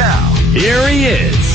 now, here he is,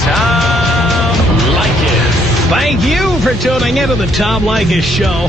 Tom Leykis. Thank you for tuning into the Tom Leykis Show.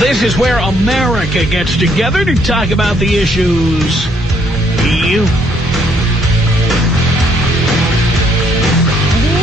This is where America gets together to talk about the issues you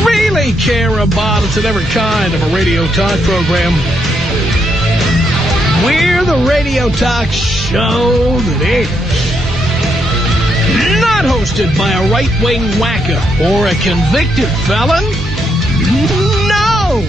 really care about. It's an every kind of a radio talk program. We're the radio talk show that is not hosted by a right-wing whacker or a convicted felon. No!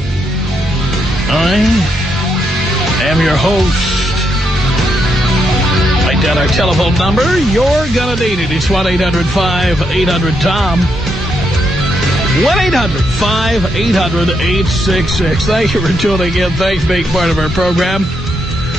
I am your host. Write down our telephone number. You're gonna need it. It's 1-800-5800-TOM. 1-800-5800-866. Thank you for tuning in. Thanks for being part of our program.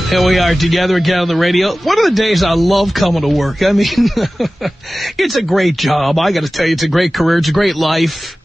Here we are together again on the radio. One of the days I love coming to work. I mean, it's a great job. I got to tell you, it's a great career. It's a great life.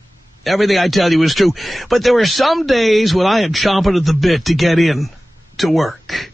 Everything I tell you is true. But there are some days when I am chomping at the bit to get in to work.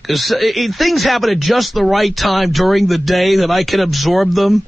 Because uh, things happen at just the right time during the day that I can absorb them,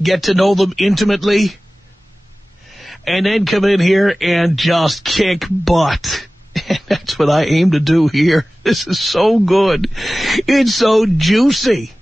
get to know them intimately, and then come in here and just kick butt. And that's what I aim to do here. This is so good. It's so juicy.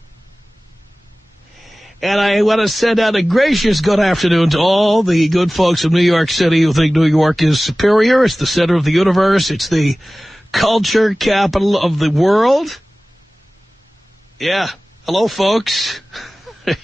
And I want to send out a gracious good afternoon to all the good folks of New York City who think New York is superior. It's the center of the universe. It's the culture capital of the world. Yeah. Hello, folks.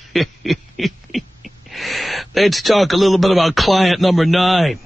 Let's talk a little bit about client number nine.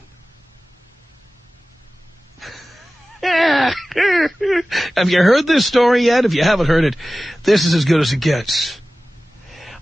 Have you heard this story yet? If you haven't heard it, this is as good as it gets.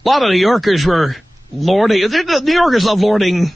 A lot of New Yorkers were lording, New Yorkers love lording,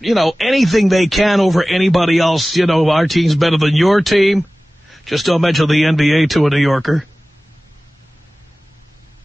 you know, anything they can over anybody else. You know, our team's better than your team. Just don't mention the NBA to a New Yorker.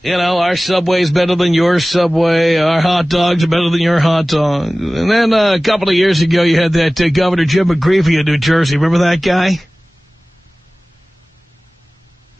You know, our subway's better than your subway. Our hot dogs are better than your hot dogs. And then uh, a couple of years ago, you had that uh, Governor Jim McGreevey in New Jersey. Remember that guy?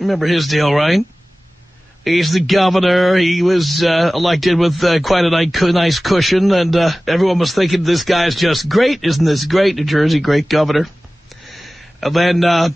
Remember his deal, right? He's the governor. He was uh, elected with uh, quite a nice cushion, and uh, everyone was thinking this guy's just great. Isn't this great? New Jersey, great governor. And then uh,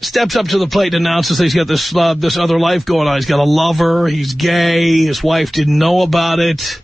steps up to the plate and announces he's got this uh, this other life going on. He's got a lover. He's gay. His wife didn't know about it.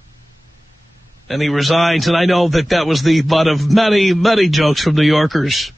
And he resigns, and I know that that was the butt of many, many jokes from New Yorkers.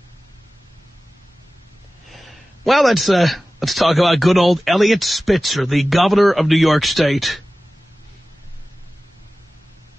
Well, that's... Uh, Let's talk about good old Eliot Spitzer, the governor of New York State.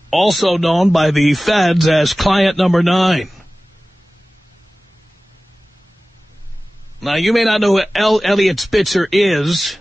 Also known by the feds as client number nine. Now, you may not know who L. Eliot Spitzer is,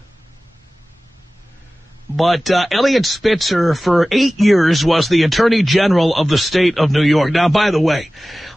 but uh, Eliot Spitzer, for eight years, was the Attorney General of the state of New York. Now, by the way,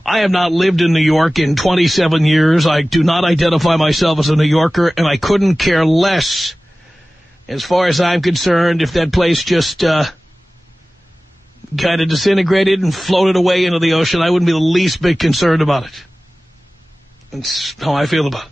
I have not lived in New York in 27 years. I do not identify myself as a New Yorker, and I couldn't care less, as far as I'm concerned, if that place just uh, kind of disintegrated and floated away into the ocean. I wouldn't be the least bit concerned about it. That's how I feel about it.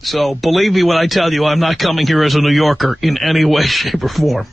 So believe me when I tell you, I'm not coming here as a New Yorker in any way, shape, or form.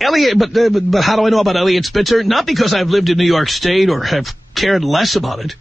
Eliot, but, uh, but, but how do I know about Eliot Spitzer? Not because I've lived in New York State or have cared less about it,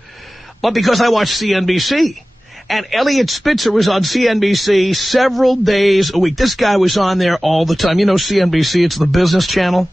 but because I watch CNBC. And Eliot Spitzer was on CNBC several days a week. This guy was on there all the time. You know CNBC, it's the business channel.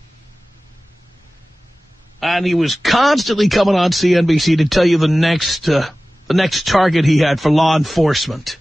And he was constantly coming on CNBC to tell you the next uh, the next target he had for law enforcement.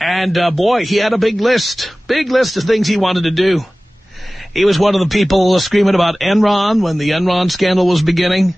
And, uh, boy, he had a big list, big list of things he wanted to do. He was one of the people screaming about Enron when the Enron scandal was beginning.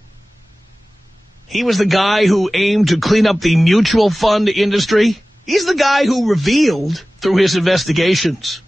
He was the guy who aimed to clean up the mutual fund industry. He's the guy who revealed, through his investigations,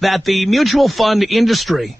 that the mutual fund industry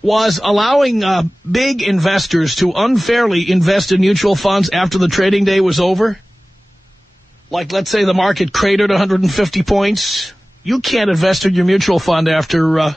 was allowing uh, big investors to unfairly invest in mutual funds after the trading day was over. Like, let's say the market cratered 150 points. You can't invest in your mutual fund after uh,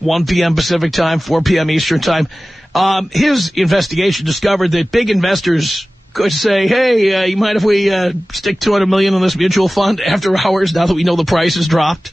1 p.m. Pacific time, 4 p.m. Eastern time. Um, his investigation discovered that big investors could say, hey, uh, you mind if we uh, stick 200 million in this mutual fund after hours now that we know the price has dropped?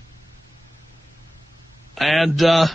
And uh,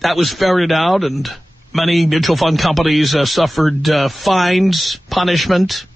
that was ferreted out, and many mutual fund companies uh, suffered uh, fines, punishment,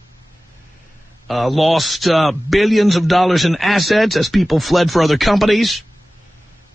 uh, lost uh, billions of dollars in assets as people fled for other companies.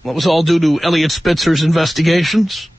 That was all due to Eliot Spitzer's investigations.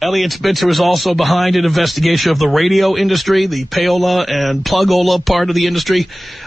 Eliot Spitzer was also behind an investigation of the radio industry, the payola and plugola part of the industry.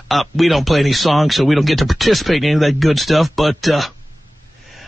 Uh, we don't play any songs, so we don't get to participate in any of that good stuff, but uh,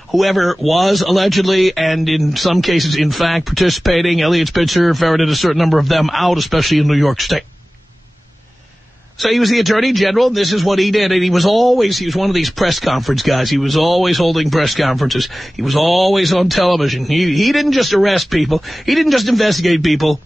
whoever was allegedly, and in some cases, in fact, participating, Eliot Spitzer ferreted a certain number of them out, especially in New York State. So he was the attorney general, and this is what he did. And he was always, he was one of these press conference guys. He was always holding press conferences. He was always on television. He, he didn't just arrest people. He didn't just investigate people.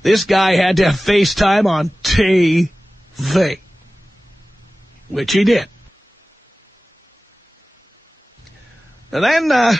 This guy had to have FaceTime on TV, which he did. And then uh,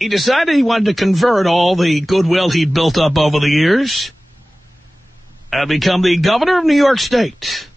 he decided he wanted to convert all the goodwill he'd built up over the years and become the governor of New York State.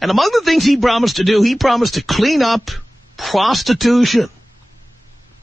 And among the things he promised to do, he promised to clean up prostitution.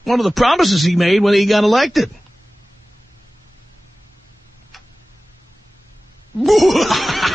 One of the promises he made when he got elected.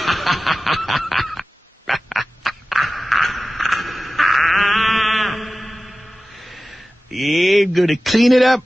He's going to clean it up.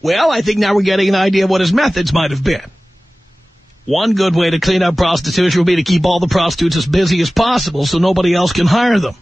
Well, I think now we're getting an idea of what his methods might have been. One good way to clean up prostitution would be to keep all the prostitutes as busy as possible so nobody else can hire them.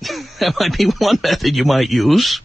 that might be one method you might use.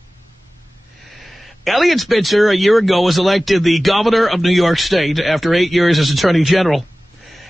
Eliot Spitzer, a year ago, was elected the governor of New York State after eight years as attorney general.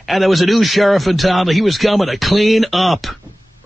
And there was a new sheriff in town that he was coming to clean up.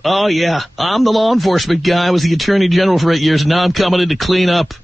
Oh, yeah, I'm the law enforcement guy. I was the attorney general for eight years, and now I'm coming in to clean up.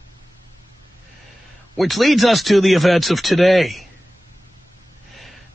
Which leads us to the events of today.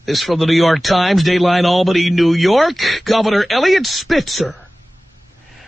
This from the New York Times, Dayline Albany, New York. Governor Eliot Spitzer,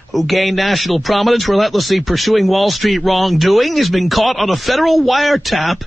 who gained national prominence relentlessly pursuing Wall Street wrongdoing, has been caught on a federal wiretap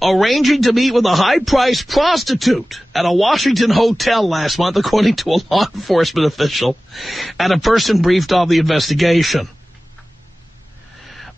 arranging to meet with a high-priced prostitute at a Washington hotel last month, according to a law enforcement official, and a person briefed on the investigation.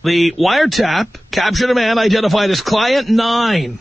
The wiretap captured a man identified as Client 9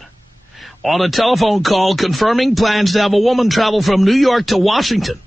on a telephone call confirming plans to have a woman travel from New York to Washington,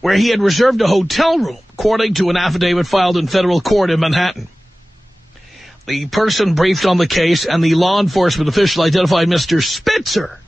where he had reserved a hotel room, according to an affidavit filed in federal court in Manhattan. The person briefed on the case and the law enforcement official identified Mr. Spitzer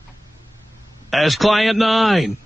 as Client 9.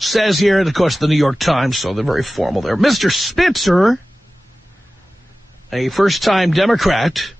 Says here, and of course the New York Times, so they're very formal there. Mr. Spitzer, a first-time Democrat,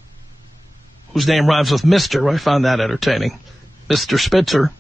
whose name rhymes with Mr. I found that entertaining. Mr. Spitzer.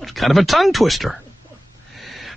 It's kind of a tongue twister.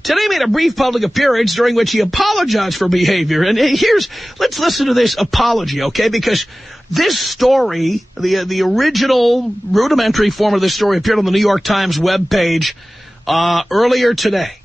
Today made a brief public appearance during which he apologized for behavior. And here's, let's listen to this apology, okay? Because this story, the the original rudimentary form of this story appeared on the New York Times webpage uh, earlier today.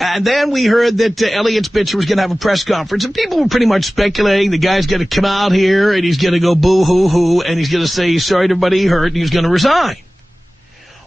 And then we heard that uh, Eliot Spitzer was going to have a press conference, and people were pretty much speculating the guy's going to come out here, and he's going to go boo-hoo-hoo, and he's going to say sorry to everybody he hurt, and he's going to resign.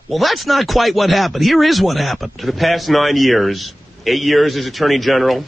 Well, that's not quite what happened. Here is what happened. For the past nine years, eight years as Attorney General,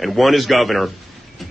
and one as Governor,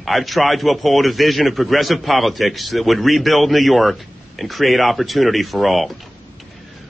I've tried to uphold a vision of progressive politics that would rebuild New York and create opportunity for all.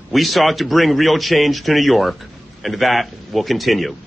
We sought to bring real change to New York, and that will continue.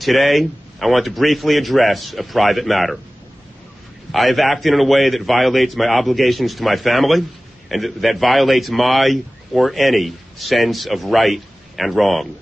Today, I want to briefly address a private matter. I have acted in a way that violates my obligations to my family and that violates my or any sense of right and wrong.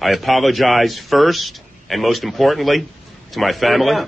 I apologize first and most importantly to my family.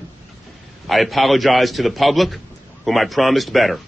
I apologize to the public, whom I promised better.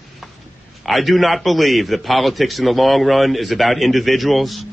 I do not believe that politics in the long run is about individuals.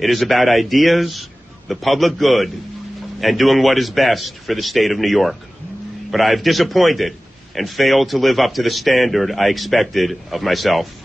It is about ideas, the public good, and doing what is best for the state of New York. But I have disappointed and failed to live up to the standard I expected of myself.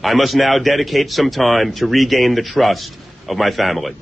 I must now dedicate some time to regain the trust of my family.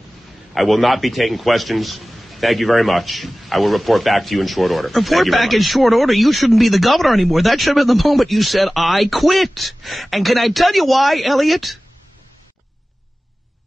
I will not be taking questions. Thank you very much. I will report back to you in short order. Report back in short order. You shouldn't be the governor anymore. That should have been the moment you said, I quit. And can I tell you why, Eliot?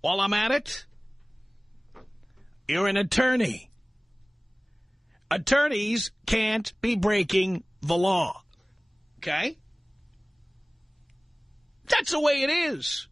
While I'm at it, you're an attorney. Attorneys can't be breaking the law. Okay? That's the way it is.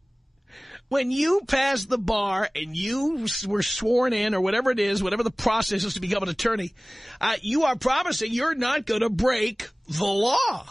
When you pass the bar and you were sworn in or whatever it is, whatever the process is to become an attorney, uh, you are promising you're not going to break the law.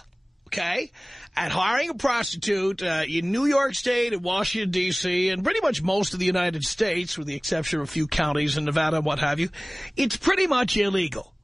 Okay? At hiring a prostitute uh, in New York State and Washington, D.C., and pretty much most of the United States, with the exception of a few counties in Nevada and what have you, it's pretty much illegal.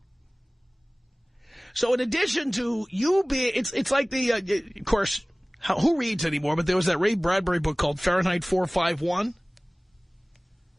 So in addition to you being, it's it's like the, uh, of course, how, who reads anymore? But there was that Ray Bradbury book called Fahrenheit 451.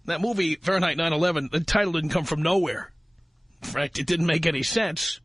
That movie, Fahrenheit 9-11, the title didn't come from nowhere. In fact, it didn't make any sense.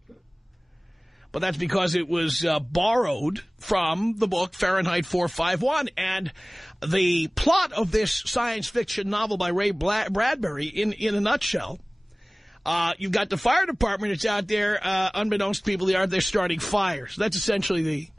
But that's because it was uh, borrowed from the book Fahrenheit 451. And the plot of this science fiction novel by Ray Bla Bradbury, in, in a nutshell, uh, you've got the fire department that's out there, uh, unbeknownst to people, they are they're starting fires. That's essentially the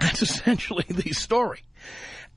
that's essentially the story.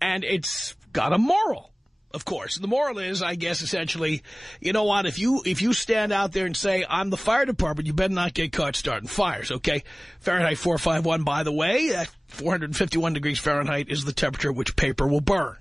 And it's got a moral, of course. The moral is, I guess, essentially, you know what, if you if you stand out there and say, I'm the fire department, you better not get caught starting fires, okay? Fahrenheit 451, by the way, at 451 degrees Fahrenheit is the temperature at which paper will burn.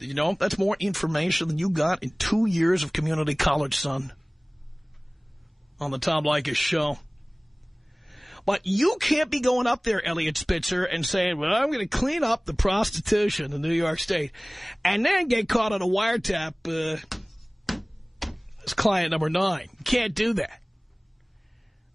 You know, that's more information than you got in two years of community college, son. On the Tom Leykis show. But you can't be going up there, Eliot Spitzer, and saying, well, I'm going to clean up the prostitution in New York State, and then get caught on a wiretap uh, as client number nine. You can't do that.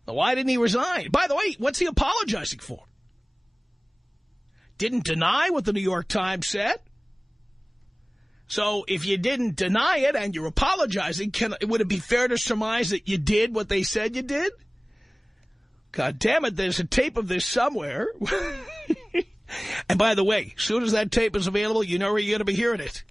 Why didn't he resign? By the way, what's he apologizing for? Didn't deny what the New York Times said? So if you didn't deny it and you're apologizing, can, would it be fair to surmise that you did what they said you did? God damn it, there's a tape of this somewhere. and by the way, as soon as that tape is available, you know where you're going to be hearing it.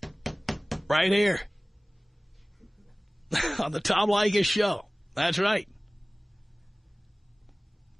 Right here. On the Tom Leykis show. That's right.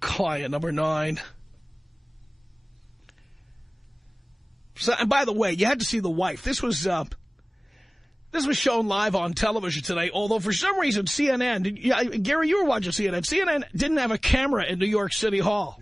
Client number nine. So, and by the way, you had to see the wife. This was... Uh, this was shown live on television today, although for some reason CNN, yeah, Gary, you were watching CNN, CNN didn't have a camera in New York City Hall.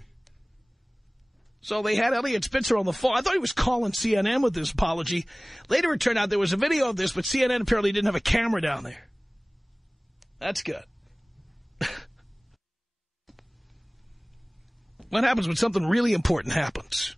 So they had Eliot Spitzer on the phone. I thought he was calling CNN with this apology. Later it turned out there was a video of this, but CNN apparently didn't have a camera down there. That's good. what happens when something really important happens?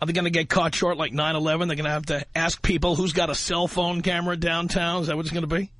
Are they going to get caught short like 9-11? They're going to have to ask people who's got a cell phone camera downtown? Is that what it's going to be?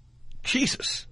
Jesus.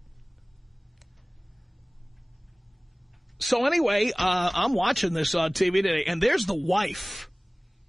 So anyway, uh, I'm watching this on TV today, and there's the wife.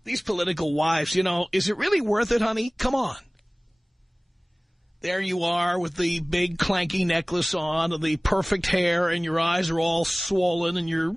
These political wives, you know, is it really worth it, honey? Come on. There you are with the big clanky necklace on and the perfect hair, and your eyes are all swollen, and you're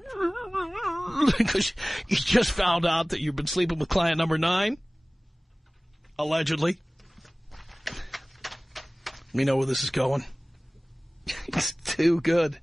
because you just found out that you've been sleeping with client number nine, allegedly. Me know where this is going. it's too good.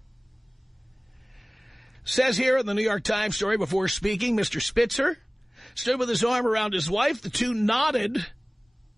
Says here in the New York Times story before speaking, Mr. Spitzer stood with his arm around his wife. The two nodded.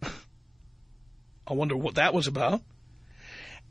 I wonder what that was about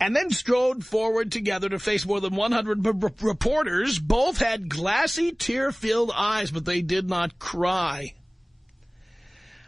and then strode forward together to face more than 100 reporters. Both had glassy, tear-filled eyes, but they did not cry.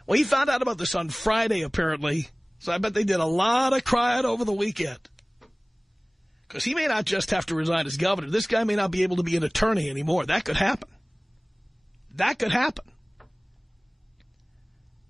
Well, he found out about this on Friday, apparently, so I bet they did a lot of crying over the weekend. Because he may not just have to resign as governor. This guy may not be able to be an attorney anymore. That could happen. That could happen.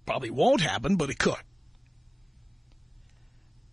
Probably won't happen, but it could.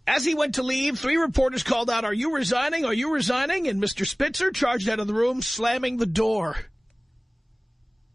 As he went to leave, three reporters called out, are you resigning? Are you resigning? And Mr. Spitzer charged out of the room, slamming the door.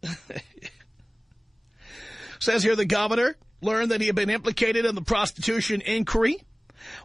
Says here the governor learned that he had been implicated in the prostitution inquiry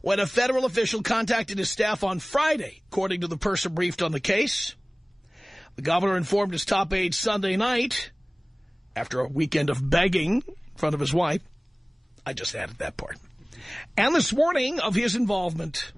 when a federal official contacted his staff on Friday, according to the person briefed on the case. The governor informed his top aide Sunday night, after a weekend of begging in front of his wife. I just added that part. And this morning of his involvement,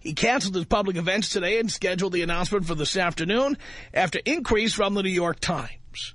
he canceled his public events today and scheduled the announcement for this afternoon after inquiries from the New York Times.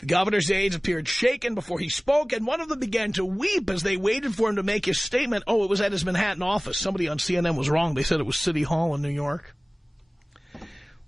The governor's aides appeared shaken before he spoke, and one of them began to weep as they waited for him to make his statement. Oh, it was at his Manhattan office. Somebody on CNN was wrong. They said it was City Hall in New York.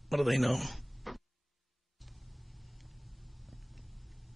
What do they know?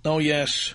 Oh, yes.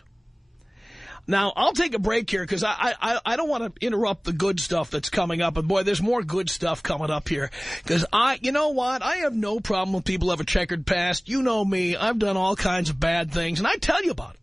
Now, I'll take a break here because I, I, I don't want to interrupt the good stuff that's coming up. And, boy, there's more good stuff coming up here. Because, I, you know what? I have no problem with people who have a checkered past. You know me. I've done all kinds of bad things, and I tell you about it.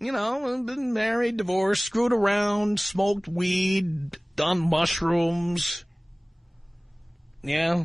You know, been married, divorced, screwed around, smoked weed, done mushrooms. Yeah,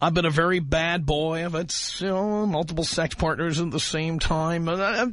I've been a very bad boy. I've had you know, multiple sex partners at the same time. I,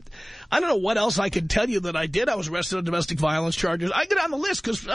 I, don't know what else I can tell you that I did. I was arrested on domestic violence charges. I get on the list because,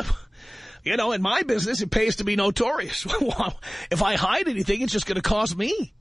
you know, in my business, it pays to be notorious. if I hide anything, it's just going to cost me.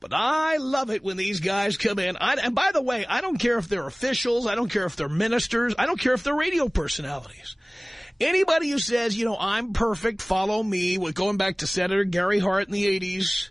But I love it when these guys come in. I, and by the way, I don't care if they're officials. I don't care if they're ministers. I don't care if they're radio personalities. Anybody who says, you know, I'm perfect, follow me, with going back to Senator Gary Hart in the 80s,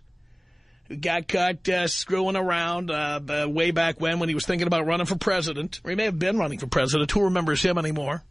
who got caught uh, screwing around uh, uh, way back when, when he was thinking about running for president. Or he may have been running for president. Who remembers him anymore?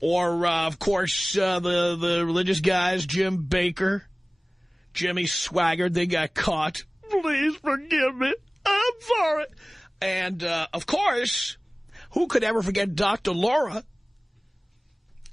Or, uh, of course, uh, the, the religious guys, Jim Bakker, Jimmy Swaggart, they got caught. Please forgive me. I'm sorry. And, uh, of course, who could ever forget Dr. Laura,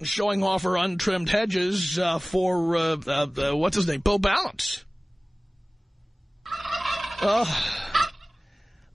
showing off her untrimmed hedges uh, for, uh, uh, uh, what's his name, Bill Ballance. Oh,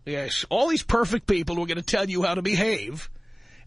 yes, all these perfect people who are going to tell you how to behave,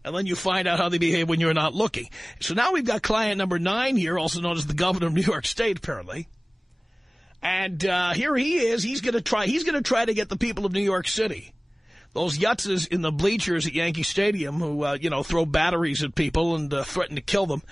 and then you find out how they behave when you're not looking. So now we've got client number nine here, also known as the governor of New York State, apparently. And uh, here he is. He's going to try. He's going to try to get the people of New York City those yutzes in the bleachers at Yankee Stadium who, uh, you know, throw batteries at people and uh, threaten to kill them.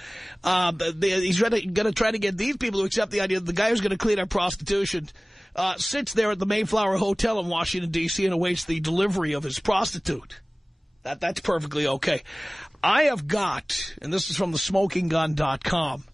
Uh, they, he's going to try to get these people to accept the idea that the guy who's going to clean up prostitution uh, sits there at the Mayflower Hotel in Washington, D.C. and awaits the delivery of his prostitute. That That's perfectly okay. I have got, and this is from the smokinggun.com,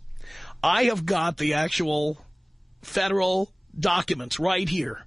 I have got the actual federal documents right here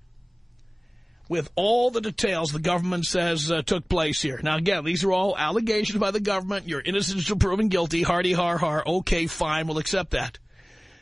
with all the details the government says uh, took place here. Now, again, these are all allegations by the government. You're innocent until proven guilty. Hardy har har. Okay, fine. We'll accept that.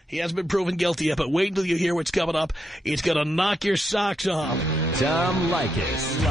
He hasn't been proven guilty yet, but wait until you hear what's coming up. It's going to knock your socks off. Tom Leykis.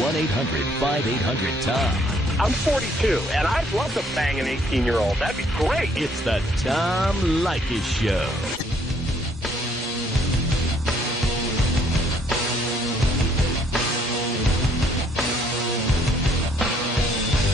1-800-5800-TOM. I'm 42, and I'd love to bang an 18-year-old. That'd be great. It's the Tom Leykis Show.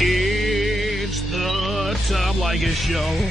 It's the Tom Leykis Show.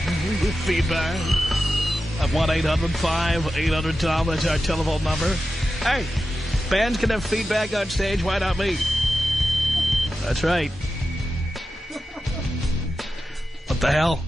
Feedback at 1-800-5800-TOM. That's our telephone number. Hey, bands can have feedback on stage. Why not me? That's right. What the hell?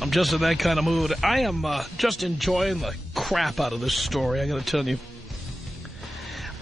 I'm just in that kind of mood. I am uh, just enjoying the crap out of this story, I got to tell you.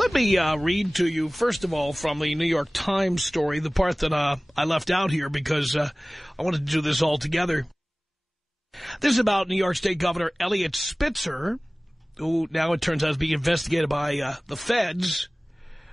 Let me uh, read to you, first of all, from the New York Times story, the part that uh, I left out here because uh, I wanted to do this all together. This is about New York State Governor Eliot Spitzer, who now it turns out is being investigated by uh, the feds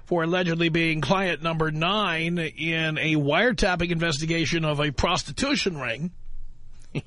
for allegedly being client number nine in a wiretapping investigation of a prostitution ring.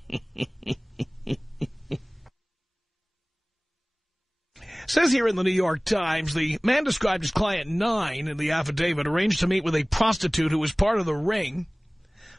Says here in the New York Times, the man described as client nine in the affidavit arranged to meet with a prostitute who was part of the ring.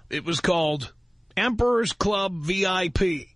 It was called Emperor's Club VIP.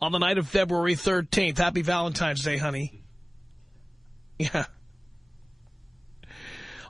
On the night of February 13th. Happy Valentine's Day, honey. Yeah.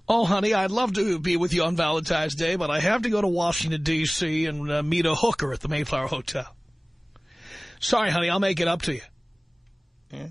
Oh, honey, I'd love to be with you on Valentine's Day, but I have to go to Washington, D.C. and uh, meet a hooker at the Mayflower Hotel. Sorry, honey, I'll make it up to you. Yeah.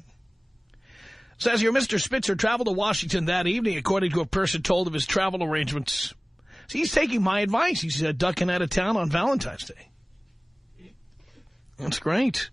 Says here, Mr. Spitzer traveled to Washington that evening, according to a person told of his travel arrangements. So he's taking my advice. He's uh, ducking out of town on Valentine's Day. That's great.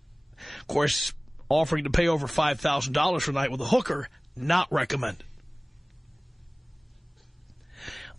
Of course, offering to pay over $5,000 for a night with a hooker, not recommended.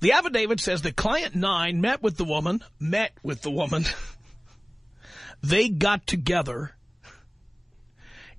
The affidavit says that client nine met with the woman, met with the woman. they got together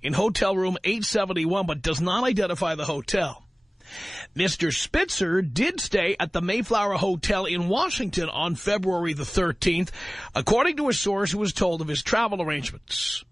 in hotel room 871, but does not identify the hotel. Mr. Spitzer did stay at the Mayflower Hotel in Washington on February the 13th, according to a source who was told of his travel arrangements.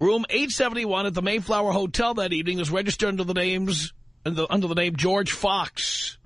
Room 871 at the Mayflower Hotel that evening was registered under the names under, under the name George Fox.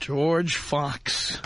George Fox.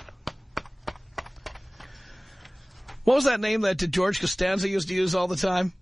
What was that name that George Costanza used to use all the time?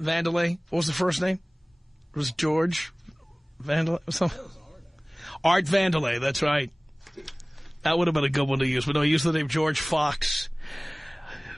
Vandelay. What was the first name? It was George Vandelay? Art Vandelay, that's right. That would have been a good one to use, but no, he used the name George Fox.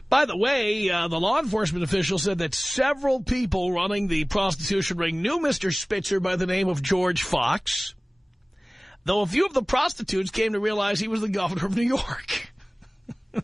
By the way, uh, the law enforcement official said that several people running the prostitution ring knew Mr. Spitzer by the name of George Fox, though a few of the prostitutes came to realize he was the governor of New York.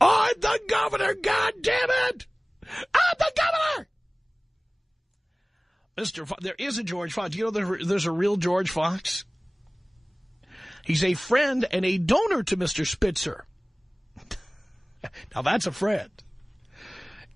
I'm the governor, God damn it! I'm the governor! Mr. There is a George Fox. You know there, there's a real George Fox? He's a friend and a donor to Mr. Spitzer. now, that's a friend.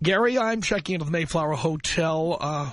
Gary, I'm checking into the Mayflower Hotel uh,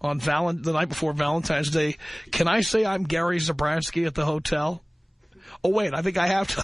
on Val the night before Valentine's Day. Can I say I'm Gary Zabransky at the hotel? Oh, wait, I think I have to.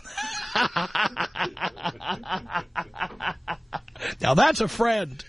now, that's a friend.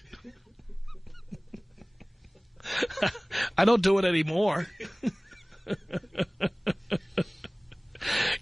I don't do it anymore.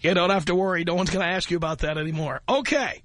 you don't have to worry. No one's going to ask you about that anymore. Okay.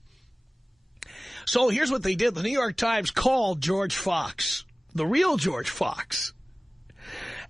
So here's what they did. The New York Times called George Fox, the real George Fox.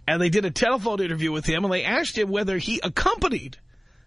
And they did a telephone interview with him, and they asked him whether he accompanied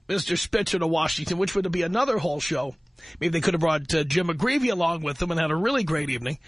Mr. Spitzer to Washington, which would be another whole show. Maybe they could have brought uh, Jim McGreevey along with them and had a really great evening.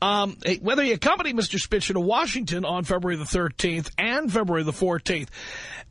Um, whether he accompanied Mr. Spitzer to Washington on February the 13th and February the 14th,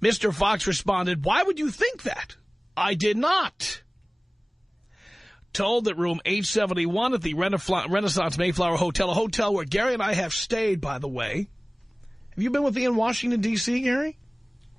Mr. Fox responded, why would you think that? I did not. Told that room 871 at the Renaissance Mayflower Hotel, a hotel where Gary and I have stayed, by the way. Have you been with me in Washington, D.C., Gary?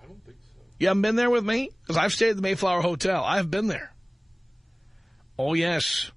I don't think so. You haven't been there with me? Because I've stayed at the Mayflower Hotel. I've been there. Oh, yes.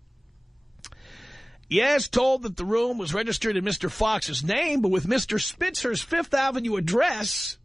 Yes, told that the room was registered in Mr. Fox's name, but with Mr. Spitzer's Fifth Avenue address,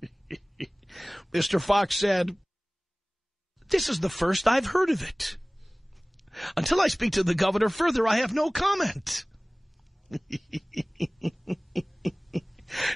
Mr. Fox said, this is the first I've heard of it. Until I speak to the governor further, I have no comment.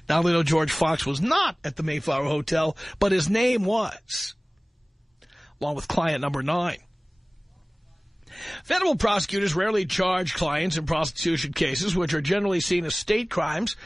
now they know George Fox was not at the Mayflower Hotel, but his name was, along with client number nine. Federal prosecutors rarely charge clients in prostitution cases, which are generally seen as state crimes,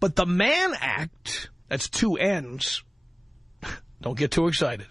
but the Mann Act, that's two N's, don't get too excited,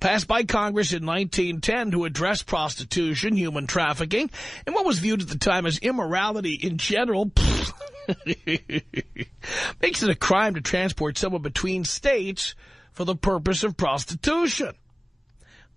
passed by Congress in 1910 to address prostitution, human trafficking, and what was viewed at the time as immorality in general, makes it a crime to transport someone between states for the purpose of prostitution.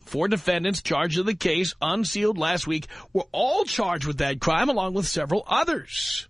Four defendants charged in the case, unsealed last week, were all charged with that crime along with several others.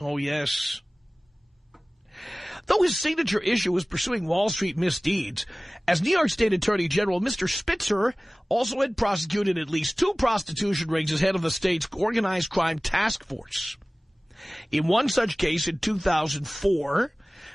Oh, yes. Though his signature issue was pursuing Wall Street misdeeds, as New York State Attorney General, Mr. Spitzer also had prosecuted at least two prostitution rings as head of the state's organized crime task force. In one such case in 2004,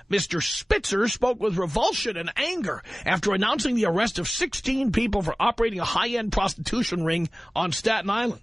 Mr. Spitzer spoke with revulsion and anger after announcing the arrest of 16 people for operating a high-end prostitution ring on Staten Island.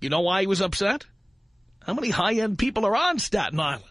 You know why he was upset? How many high-end people are on Staten Island?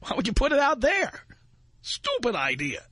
Why would you put it out there? Stupid idea.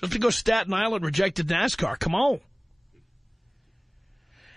Just because Staten Island rejected NASCAR, come on.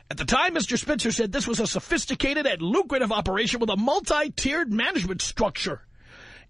At the time, Mr. Spitzer said this was a sophisticated and lucrative operation with a multi-tiered management structure.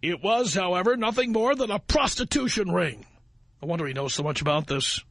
It was, however, nothing more than a prostitution ring. I wonder he knows so much about this.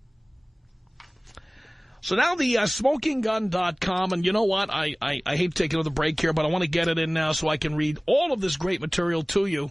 So now the uh, smokinggun.com, and you know what? I, I, I hate taking another break here, but I want to get it in now so I can read all of this great material to you.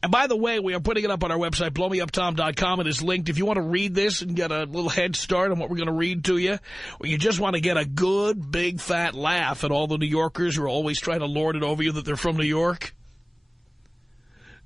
And by the way, we are putting it up on our website, blowmeuptom.com. It is linked. If you want to read this and get a little head start on what we're going to read to you, or you just want to get a good, big, fat laugh at all the New Yorkers who are always trying to lord it over you that they're from New York.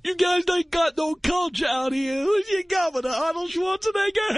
You guys ain't got no culture out here. Who's your governor? Arnold Schwarzenegger?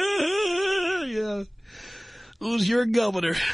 yeah. Who's your governor?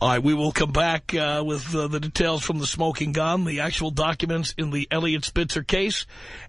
All right, we will come back uh, with uh, the details from the smoking gun, the actual documents in the Eliot Spitzer case,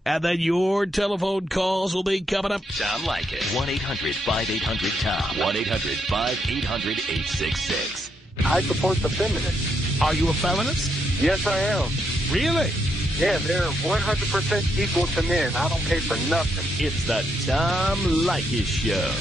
and then your telephone calls will be coming up. Tom it. 1-800-5800-TOM. 1-800-5800-866. I support the feminists. Are you a feminist? Yes, I am. Really? Yeah, they're 100% equal to men. I don't pay for nothing. It's the Tom Leykis Show.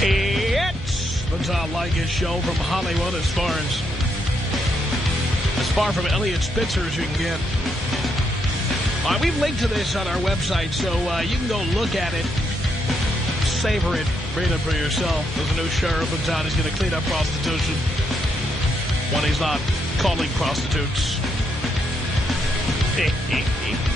It's the Tom Leykis show from Hollywood as far as as far from Eliot Spitzer as you can get. All right, we've linked to this on our website, so uh, you can go look at it, savor it, read it for yourself. There's a new sheriff in town. He's going to clean up prostitution when he's not calling prostitutes.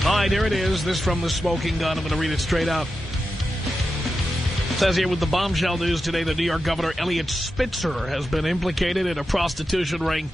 All right, here it is. This from the smoking gun. I'm going to read it straight out. Says here with the bombshell news today, the New York governor Eliot Spitzer has been implicated in a prostitution ring.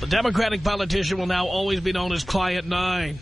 The Democratic politician will now always be known as Client 9.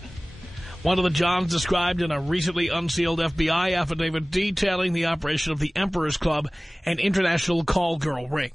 One of the Johns described in a recently unsealed FBI affidavit detailing the operation of the Emperor's Club and International Call Girl Ring.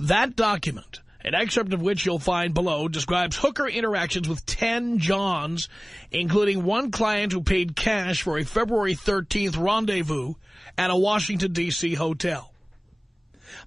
That document, an excerpt of which you'll find below, describes hooker interactions with 10 Johns, including one client who paid cash for a February 13th rendezvous at a Washington, D.C. hotel.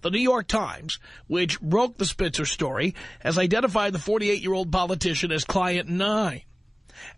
The New York Times, which broke the Spitzer story, has identified the 48-year-old politician as Client 9.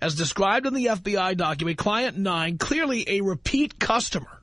As described in the FBI document, Client 9, clearly a repeat customer,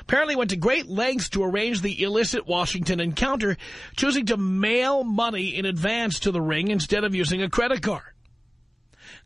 apparently went to great lengths to arrange the illicit Washington encounter, choosing to mail money in advance to the ring instead of using a credit card.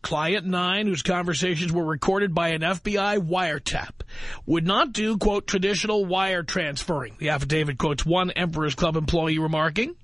Client 9, whose conversations were recorded by an FBI wiretap, would not do, quote, traditional wire transferring. The affidavit quotes one Emperor's Club employee remarking.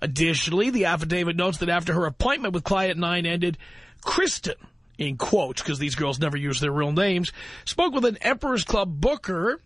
Additionally, the affidavit notes that after her appointment with Client 9 ended, Kristen, in quotes, because these girls never use their real names, spoke with an Emperor's Club booker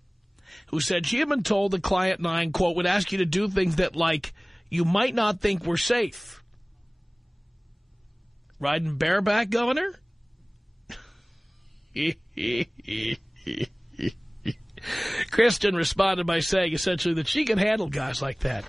who said she had been told that Client 9, quote, would ask you to do things that, like, you might not think were safe. Riding bareback, Governor? Kristen responded by saying essentially that she can handle guys like that.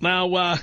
Now, uh,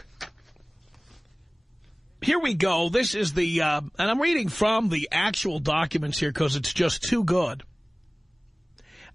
here we go. This is the, uh, and I'm reading from the actual documents here because it's just too good.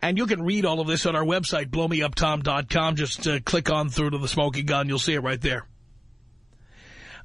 And you can read all of this on our website, blowmeuptom.com. Just uh, click on through to the smoking gun. You'll see it right there.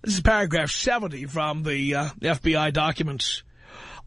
This is paragraph 70 from the uh, FBI documents.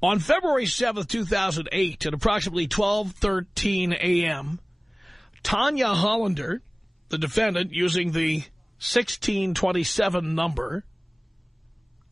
On February 7th, 2008, at approximately 12.13 a.m., Tanya Hollander, the defendant, using the 1627 number,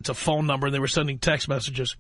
it's a phone number, and they were sending text messages,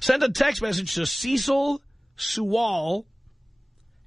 Send a text message to Cecil Suwal,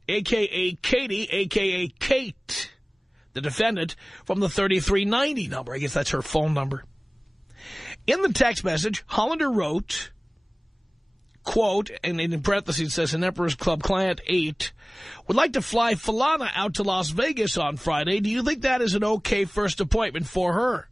a.k.a. Katie, a.k.a. Kate, the defendant, from the 3390 number. I guess that's her phone number. In the text message, Hollander wrote, quote, and in parentheses it says, an Emperor's Club Client 8, would like to fly Falana out to Las Vegas on Friday. Do you think that is an okay first appointment for her?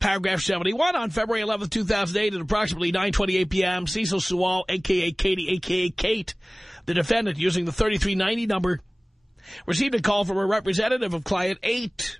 Paragraph 71, on February 11, 2008, at approximately 9.28 p.m., Cecil Suwal, a.k.a. Katie, a.k.a. Kate, the defendant, using the 3390 number, received a call from a representative of Client 8.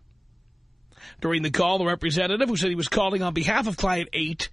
During the call, the representative, who said he was calling on behalf of Client 8,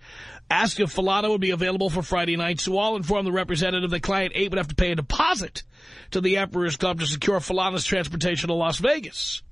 asked if Falana would be available for Friday night. Suwal informed the representative that Client 8 would have to pay a deposit to the Emperor's Club to secure Falana's transportation to Las Vegas.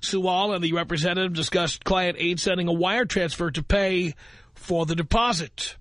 Suwal and the representative discussed Client 8 sending a wire transfer to pay for the deposit.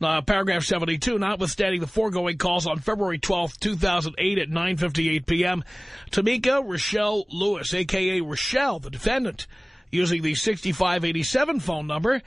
Uh, paragraph 72, notwithstanding the foregoing calls on February 12, 2008 at 9.58 p.m., Temeka Rochelle Lewis, a.k.a. Rochelle, the defendant, using the 6587 phone number,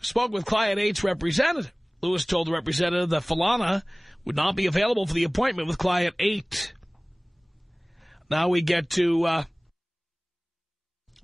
spoke with client 8's representative. Lewis told the representative that Falana would not be available for the appointment with client 8. Now we get to uh,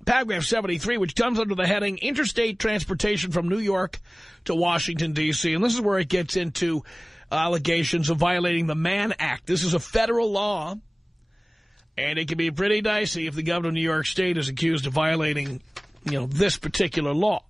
paragraph 73, which comes under the heading Interstate Transportation from New York to Washington, D.C. And this is where it gets into uh, allegations of violating the Mann Act. This is a federal law, and it can be pretty dicey if the governor of New York State is accused of violating, you know, this particular law.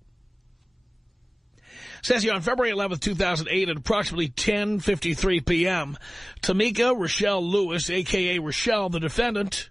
Says here on February 11, 2008, at approximately 10.53 p.m., Temeka Rochelle Lewis, a.k.a. Rochelle, the defendant,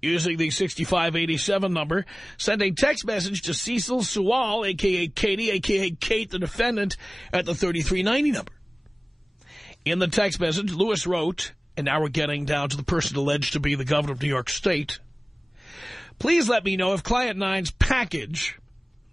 using the 6587 number, send a text message to Cecil Suwal, a.k.a. Katie, a.k.a. Kate, the defendant, at the 3390 number. In the text message, Lewis wrote, and now we're getting down to the person alleged to be the governor of New York State, Please let me know if Client 9's package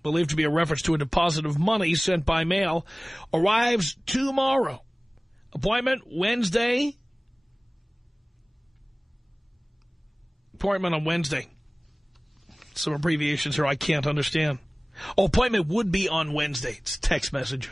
believed to be a reference to a deposit of money sent by mail, arrives tomorrow. Appointment Wednesday. Appointment on Wednesday. Some abbreviations here I can't understand. Oh, appointment would be on Wednesday. It's text message.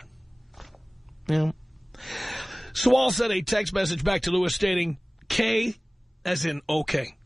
Yeah. Suwal sent a text message back to Lewis stating, K as in okay.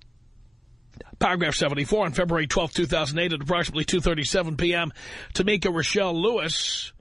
Paragraph 74 on February 12, 2008 at approximately 2.37 p.m. Temeka Rochelle Lewis,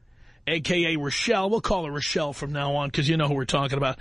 a.k.a. Rochelle, we'll call her Rochelle from now on because you know who we're talking about,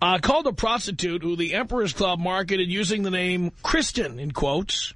uh, called a prostitute who the Emperor's Club marketed using the name Kristen, in quotes.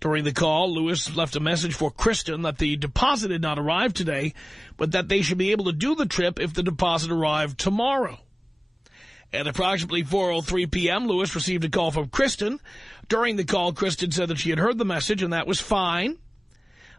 During the call, Lewis left a message for Kristen that the deposit had not arrived today, but that they should be able to do the trip if the deposit arrived tomorrow. At approximately 4.03 p.m., Lewis received a call from Kristen. During the call, Kristen said that she had heard the message and that was fine.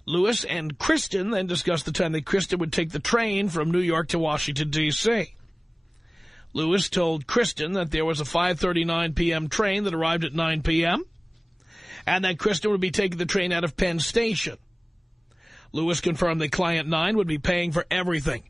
Lewis and Kristen then discussed the time that Kristen would take the train from New York to Washington, D.C. Lewis told Kristen that there was a 5.39 p.m. train that arrived at 9 p.m. and that Kristen would be taking the train out of Penn Station. Lewis confirmed that Client 9 would be paying for everything,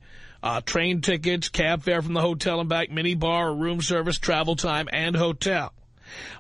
uh, train tickets, cab fare from the hotel and back, mini bar room service, travel time, and hotel.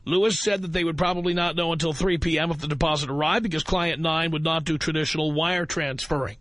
Lewis said that they would probably not know until 3 p.m. if the deposit arrived because Client 9 would not do traditional wire transferring.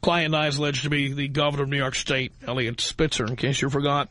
Client 9 is alleged to be the governor of New York State, Eliot Spitzer, in case you forgot.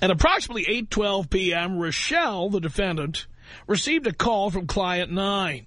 At approximately 8.12 p.m., Rochelle, the defendant, received a call from Client 9.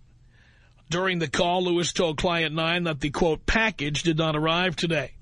During the call, Lewis told Client 9 that the, quote, package did not arrive today.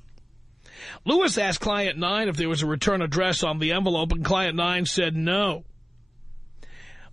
Lewis asked Client 9 if there was a return address on the envelope, and Client 9 said no.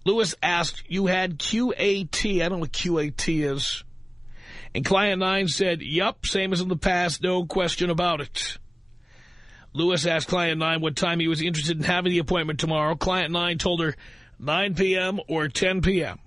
Lewis asked, you had QAT. I don't know what QAT is. And Client 9 said, yup, same as in the past, no question about it. Lewis asked Client 9 what time he was interested in having the appointment tomorrow. Client 9 told her 9 p.m. or 10 p.m.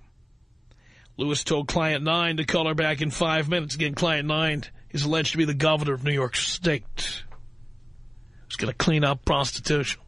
Lewis told Client 9 to call her back in five minutes. Again, Client 9 is alleged to be the governor of New York State. He's going to clean up prostitution.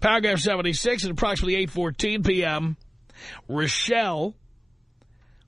Paragraph 76 at approximately 8.14 p.m., Rochelle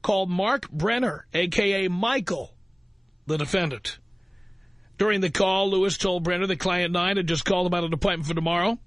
called Mark Brenner, a.k.a. Michael, the defendant. During the call, Lewis told Brenner that Client 9 had just called about an appointment for tomorrow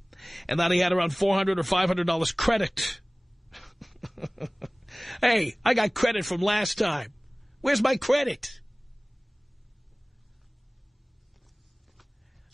and that he had around $400 or $500 credit. hey, I got credit from last time. Where's my credit?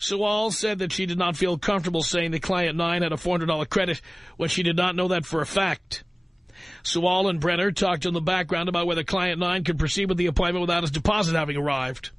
Suwal said that she did not feel comfortable saying that Client 9 had a $400 credit when she did not know that for a fact. Suwal and Brenner talked in the background about whether Client 9 could proceed with the appointment without his deposit having arrived.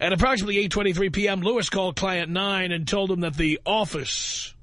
At approximately 8.23 p.m., Lewis called Client 9 and told him that the office,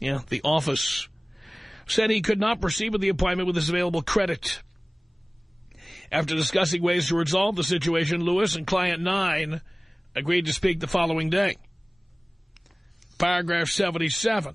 yeah, the office, said he could not proceed with the appointment with his available credit. After discussing ways to resolve the situation, Lewis and Client 9 agreed to speak the following day. Paragraph 77.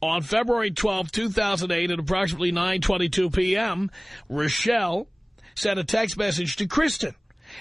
On February 12, 2008, at approximately 9.22 p.m., Rochelle sent a text message to Kristen.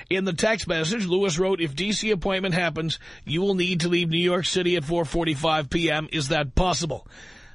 In the text message, Lewis wrote, if D.C. appointment happens, you will need to leave New York City at 4.45 p.m. Is that possible?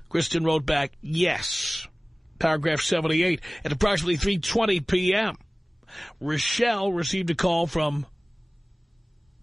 Kristen wrote back, yes. Paragraph 78. At approximately 3.20 p.m., Rochelle received a call from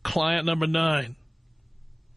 client number nine.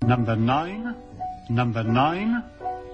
Number nine, number nine,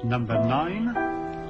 number nine,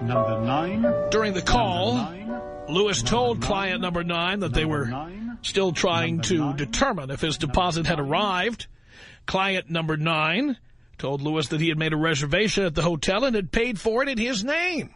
number nine. During the call, nine, Lewis told client number nine that they were nine. still trying to nine. determine if his deposit had arrived. Client number nine told Lewis that he had made a reservation at the hotel and had paid for it in his name.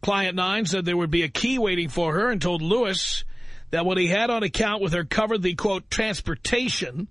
Client nine said there would be a key waiting for her and told Lewis that what he had on account with her covered the, quote, transportation,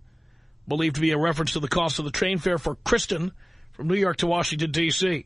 believed to be a reference to the cost of the train fare for Kristen from New York to Washington, D.C.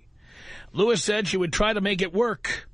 Lewis said she would try to make it work.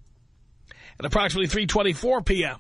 At approximately 3.24 p.m.,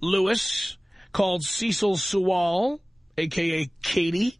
Lewis called Cecil Suwal, a.k.a. Katie,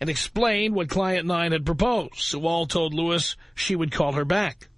and explained what Client 9 had proposed. Suwal told Lewis she would call her back.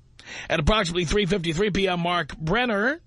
At approximately 3.53 p.m., Mark Brenner,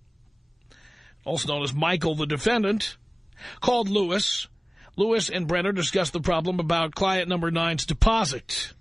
also known as Michael the defendant, called Lewis. Lewis and Brenner discussed the problem about Client number nine's deposit.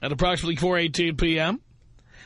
At approximately 4.18 p.m.,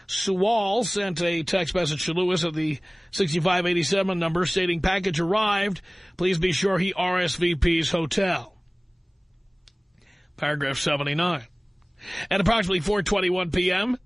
Suwal sent a text message to Lewis at the 6587 number stating package arrived. Please be sure he RSVP's hotel. Paragraph 79. At approximately 4.21 p.m.,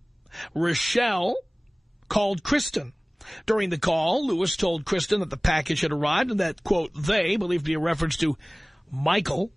Rochelle called Kristen. During the call, Lewis told Kristen that the package had arrived and that, quote, they, believed to be a reference to Michael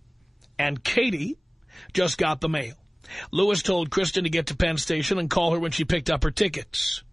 and Katie, just got the mail. Lewis told Kristen to get to Penn Station and call her when she picked up her tickets.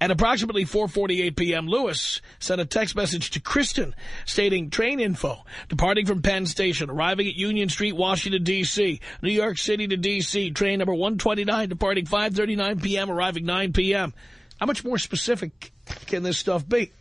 At approximately 4.48 p.m., Lewis sent a text message to Kristen stating train info, departing from Penn Station, arriving at Union Street, Washington, D.C., New York City to D.C., train number 129, departing 5.39 p.m., arriving 9 p.m. How much more specific can this stuff be?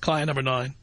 Client number nine.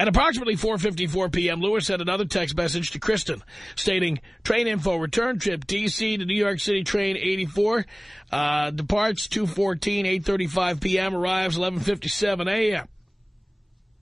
At approximately 4.54 p.m., Lewis sent another text message to Kristen stating, train info, return trip, D.C. to New York City, train 84, uh, departs 2.14, 8.35 p.m., arrives 11.57 a.m.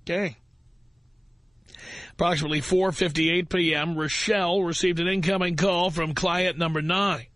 Okay. Approximately 4.58 p.m., Rochelle received an incoming call from client number 9.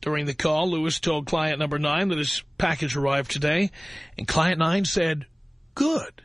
During the call, Lewis told client number 9 that his package arrived today, and client 9 said, good.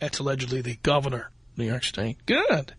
That's allegedly the governor of New York State. Good.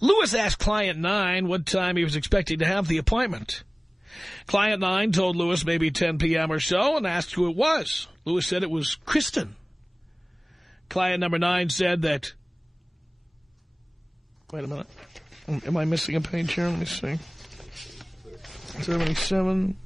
Lewis asked Client 9 what time he was expecting to have the appointment. Client 9 told Lewis maybe 10 p.m. or so and asked who it was. Lewis said it was Kristen. Client number 9 said that... Wait a minute. Am I missing a page here? Let me see. 77.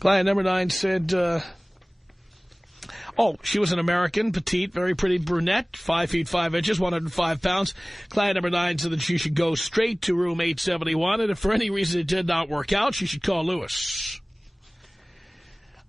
Client number 9 said... Uh, Oh, she was an American, petite, very pretty brunette, 5 feet 5 inches, 105 pounds. Client number 9 said that she should go straight to room 871, and if for any reason it did not work out, she should call Lewis.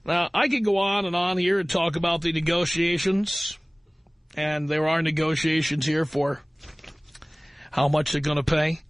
Now, I could go on and on here and talk about the negotiations, and there are negotiations here for how much they're going to pay.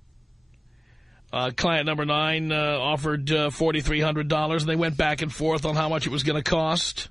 Uh, client number 9 uh, offered uh, $4,300, and they went back and forth on how much it was going to cost.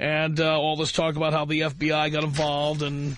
And uh, all this talk about how the FBI got involved and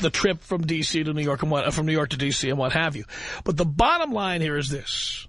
the trip from D.C. to New York and what from New York to D.C. and what have you. But the bottom line here is this.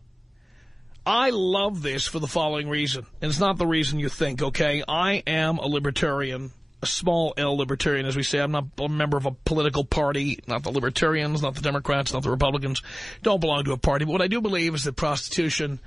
I love this for the following reason. And it's not the reason you think, okay? I am a libertarian, a small L libertarian, as we say. I'm not a member of a political party, not the Libertarians, not the Democrats, not the Republicans. Don't belong to a party. But what I do believe is that prostitution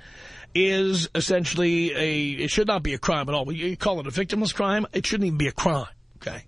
is essentially a, it should not be a crime at all. You call it a victimless crime, it shouldn't even be a crime, okay?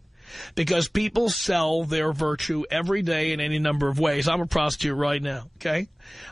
Because people sell their virtue every day in any number of ways. I'm a prostitute right now, okay?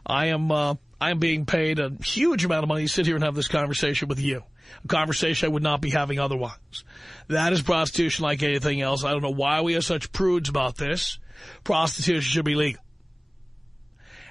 I am, uh, I am being paid a huge amount of money to sit here and have this conversation with you. A conversation I would not be having otherwise. That is prostitution like anything else. I don't know why we are such prudes about this. Prostitution should be legal.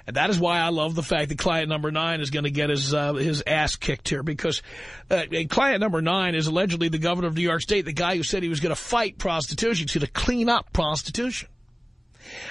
And that is why I love the fact that client number nine is going to get his uh, his ass kicked here because uh, client number nine is allegedly the governor of New York State, the guy who said he was going to fight prostitution, he's going to clean up prostitution.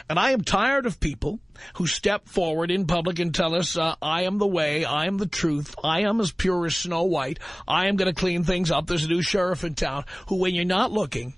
And I am tired of people who step forward in public and tell us, uh, I am the way, I am the truth, I am as pure as Snow White, I am going to clean things up. There's a new sheriff in town who, when you're not looking,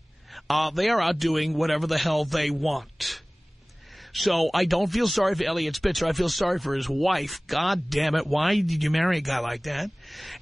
uh, they are out doing whatever the hell they want. So I don't feel sorry for Eliot Spitzer. I feel sorry for his wife. God damn it. Why did you marry a guy like that?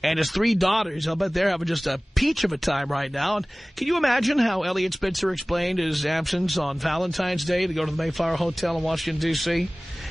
And his three daughters. I'll bet they're having just a peach of a time right now. And can you imagine how Eliot Spitzer explained his absence on Valentine's Day to go to the Mayflower Hotel in Washington, D.C.?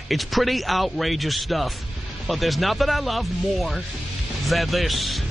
It's pretty outrageous stuff. But there's nothing I love more than this.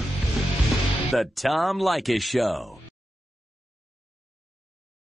The Tom Leykis Show.